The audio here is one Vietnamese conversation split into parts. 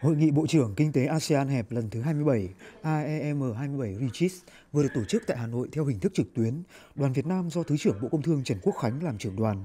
Hội nghị Bộ trưởng Kinh tế ASEAN hẹp lần thứ 27 AEM 27 RICHIS vừa được tổ chức tại Hà Nội theo hình thức trực tuyến. Đoàn Việt Nam do Thứ trưởng Bộ Công Thương Trần Quốc Khánh làm trưởng đoàn.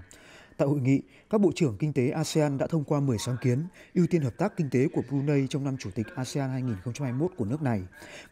Tại hội nghị, các bộ trưởng kinh tế ASEAN đã thông qua 10 sáng kiến ưu tiên hợp tác kinh tế của Brunei trong năm chủ tịch ASEAN 2021 của nước này.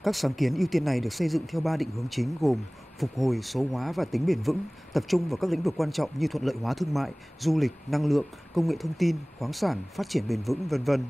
Các sáng kiến ưu tiên này được xây dựng theo ba định hướng chính gồm phục hồi, số hóa và tính bền vững, tập trung vào các lĩnh vực quan trọng như thuận lợi hóa thương mại, du lịch, năng lượng, công nghệ thông tin, khoáng sản, phát triển bền vững, vân vân.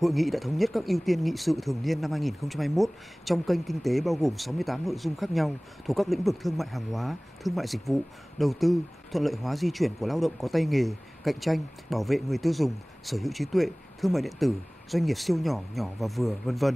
Hội nghị đã thống nhất các ưu tiên nghị sự thường niên năm 2021 trong kênh kinh tế bao gồm 68 nội dung khác nhau thuộc các lĩnh vực thương mại hàng hóa, thương mại dịch vụ, đầu tư, thuận lợi hóa di chuyển của lao động có tay nghề, cạnh tranh, bảo vệ người tiêu dùng, sở hữu trí tuệ, thương mại điện tử, doanh nghiệp siêu nhỏ, nhỏ và vừa, vân vân.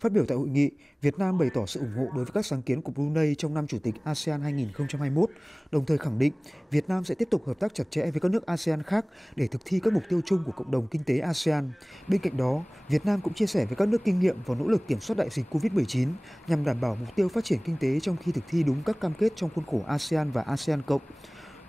Phát biểu tại hội nghị, Việt Nam bày tỏ sự ủng hộ đối với các sáng kiến của Brunei trong năm Chủ tịch ASEAN 2021, đồng thời khẳng định Việt Nam sẽ tiếp tục hợp tác chặt chẽ với các nước ASEAN khác để thực thi các mục tiêu chung của cộng đồng kinh tế ASEAN. Bên cạnh đó, Việt Nam cũng chia sẻ với các nước kinh nghiệm và nỗ lực kiểm soát đại dịch COVID-19 nhằm đảm bảo mục tiêu phát triển kinh tế trong khi thực thi đúng các cam kết trong khuôn khổ ASEAN và ASEAN Cộng.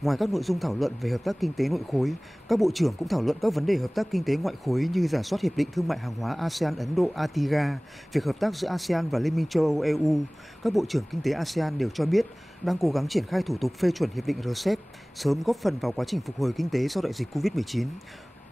Ngoài các nội dung thảo luận về hợp tác kinh tế nội khối, các bộ trưởng cũng thảo luận các vấn đề hợp tác kinh tế ngoại khối như giả soát hiệp định thương mại hàng hóa ASEAN Ấn Độ ATIGA, việc hợp tác giữa ASEAN và Liên minh châu Âu EU. Các bộ trưởng kinh tế ASEAN đều cho biết đang cố gắng triển khai thủ tục phê chuẩn hiệp định RCEP, sớm góp phần vào quá trình phục hồi kinh tế sau đại dịch Covid-19.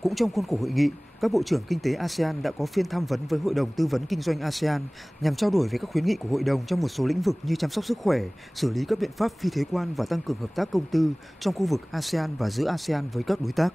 Cũng trong khuôn khổ hội nghị, các bộ trưởng kinh tế ASEAN đã có phiên tham vấn với Hội đồng Tư vấn Kinh doanh ASEAN nhằm trao đổi về các khuyến nghị của hội đồng trong một số lĩnh vực như chăm sóc sức khỏe, xử lý các biện pháp phi thuế quan và tăng cường hợp tác công tư trong khu vực ASEAN và giữa ASEAN với các đối tác.